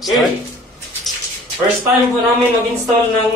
Okay. First time po namin mag-install ng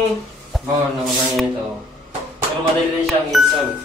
bawal na mga ito. Pero madali rin siyang install.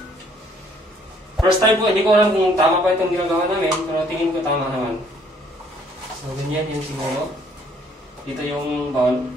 First time po, hindi ko alam kung tama pa itong ginagawa namin, pero tingin ko tama naman. So, ganyan yung siguro. Dito yung bowl.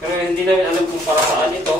Pero hindi namin alam kung para saan ito.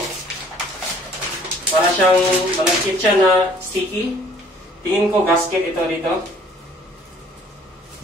Para siyang malagkit siya na sticky. Tingin ko gasket ito dito.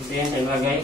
Ito yan siya ilagay.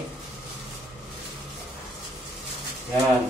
Yan.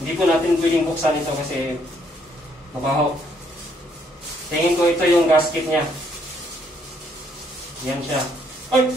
Hindi po natin pwedeng buksan ito kasi mabaho. Tingin ko ito yung gasket niya. Yan siya. Ay!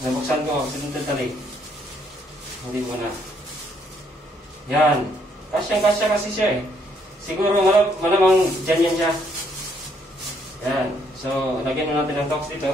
Nabuksan ko. Sinunod-tali. Hindi mo na. Yan. Kasya-kasya kasi siya eh. Siguro malam malamang dyan yan siya. Yan. So, lagyan na natin ng tox dito.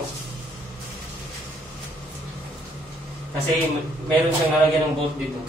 Kasi meron siyang nalagyan ng bolt dito.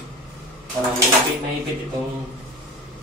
Parang naipit na ipit itong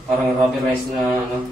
parang rubberized na ano.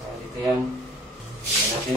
Ah, dito yan. Lagyan natin.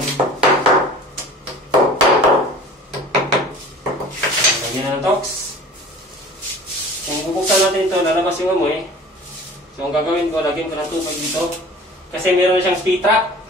Lagyan na ng tox. Kung bubuksan natin ito, lalabas yung amoy. So, ang gagawin ko, lagyan ko ng tubig dito. Kasi meron siyang speed trap.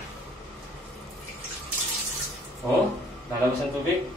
Oh, lalabas ang tubig.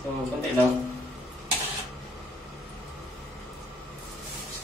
So, konti lang.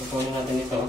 Kukunin natin ito.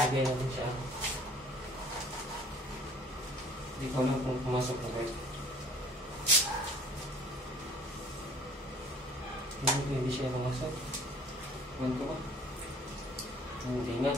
Lagyan natin siya. Hindi ko alam kung pumasok na rin. Hindi hindi siya pumasok. Kuhan ko ba? Hindi nga.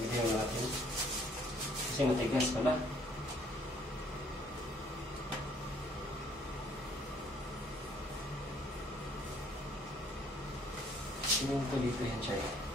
Hindi mo natin. Kasi matigas pala. Tingin ko dito yan siya.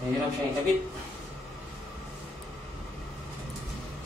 Mahirap siyang ikabit.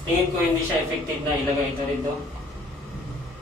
Tingin ko hindi siya effective na ilagay ito dito.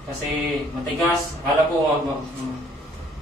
Kasi matigas. Akala ko ma, ma, ma-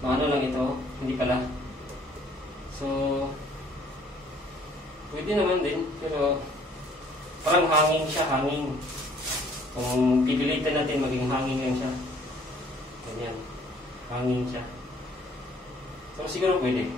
maano lang ito. Hindi pala. So, pwede naman din. Pero parang hangin siya, hangin. Kung pipilitin natin, maging hangin lang siya. Ganyan. Hangin siya. So, siguro pwede.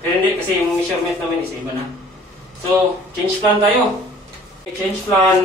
Pero hindi, kasi yung measurement namin is iba na. So, change plan tayo. Change plan.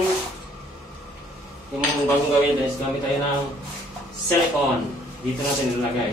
Yung bagong gawin is gamit tayo ng silicone. Dito natin ilalagay.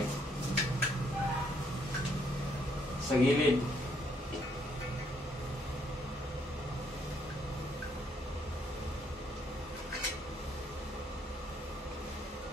Sa gilid.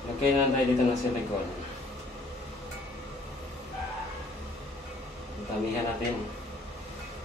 Lagay na tayo dito ng silicone. Tamihan natin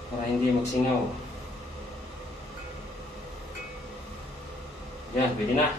para hindi magsingaw. Yan, pwede na.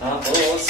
Tapos,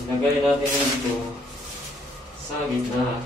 ilagay natin dito sa gitna.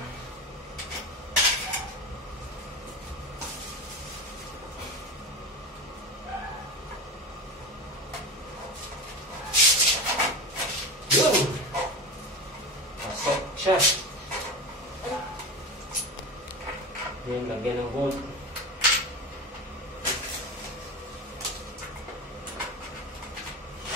Yun! Pasok siya. Yan, lagyan ng bolt.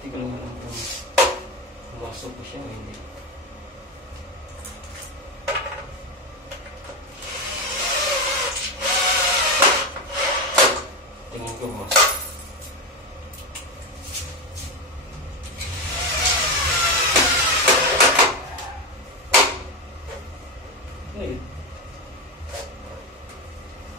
Hindi ko lang alam kung pumasok siya o.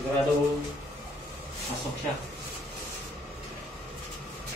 siguradong pasok siya.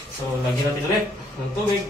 So, lagyan natin ulit ng tubig.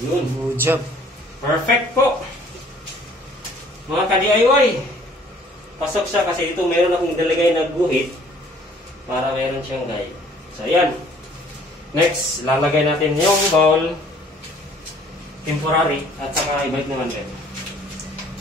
Yun. Good job. Perfect po. Mga ka-DIY. Pasok siya kasi ito meron akong nilagay na guhit para meron siyang guide. So, ayan. Next, lalagay natin yung bowl temporary at saka ibalik naman din.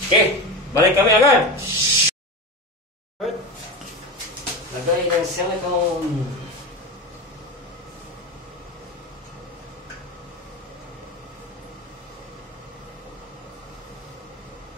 Okay, balik kami agad. Lagay ng silicone.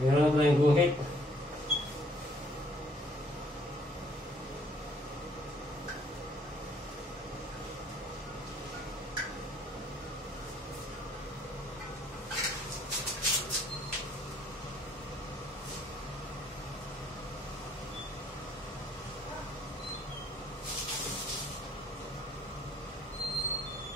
Meron na tayong guhit.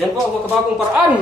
Yan po ang makabagong paraan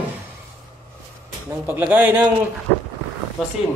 ng paglagay ng masin.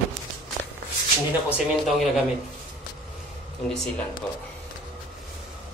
Hindi na po semento ang ginagamit. Hindi silan po.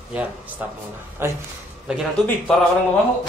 Yan, stop muna. Ay, lagyan ng tubig para walang mabaho.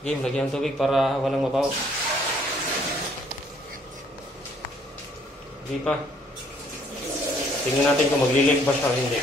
Game, lagyan ng tubig para walang mabaho. Hindi pa. Tingnan natin kung maglilig ba siya o hindi.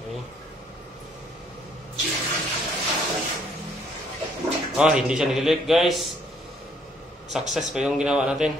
Okay. Ah, hindi siya nililig guys. Success pa yung ginawa natin.